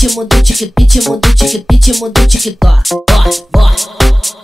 ritmo do tic, ritmo do tic, ritmo do TikTok. Ó, ó.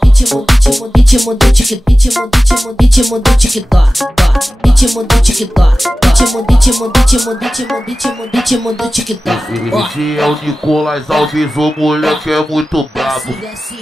Ritmo, ritmo, ritmo do tic, ritmo, ritmo, ritmo do TikTok. Ó, ritmo do TikTok. Ritmo, ritmo, ritmo, ritmo, ritmo, ritmo do TikTok. Ó. Esse é o Nicolas Alves, o moleque é muito brabo.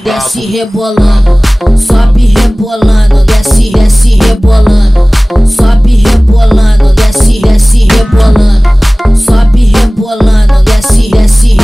Desce, rebolando, sobe rebolando, desce, desce rebolando, sobe rebolando, desce, desce rebolando, sobe rebolando,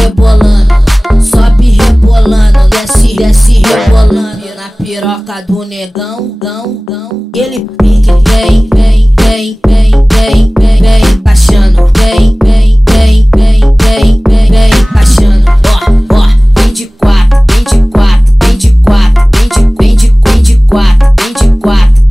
rebolando, sobe rebolando, desce, desce rebolando. Na piroca do negão, gão, gão, ele pique, vem, vem, vem, vem, vem, vem, vem, encaixando, vem, vem, vem, vem, vem, vem, vem, encaixando, ó, ó, 24, 24, 24, 20, 20, 24, 24, 24,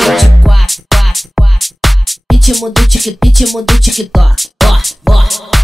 4, 4, 4. Ritmo do tic, ritmo do TikTok, ó, ó.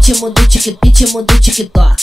Ritmo do tic, ritmo do TikTok.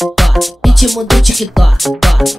Ritmo do TikTok.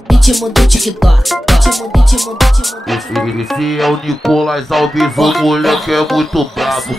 Ritmo do TikTok, ritmo, ritmo, ritmo. Esse, é o Nicolas Alves, o moleque é muito brabo.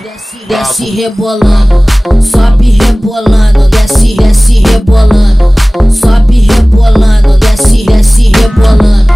Desce rebolando, sobe rebolando, desce, desce rebolando, sobe rebolando, desce, desce rebolando,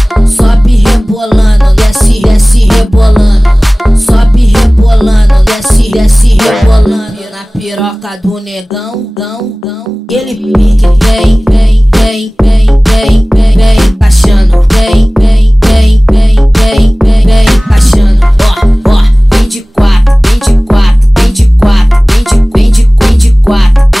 sobe rebolando, desce, desce rebolando, sobe rebolando, desce, desce rebolando. Na piroca do negão, gão, gão, ele pique, vem, vem, vem, vem, vem, vem, vem, encaixando, vem, vem, vem, vem, vem, vem, vem, encaixando, ó, ó, 24, 24, 24, 20, 20, 24, 24,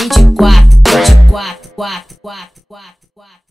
24, 4, 4, 4, 4, 4.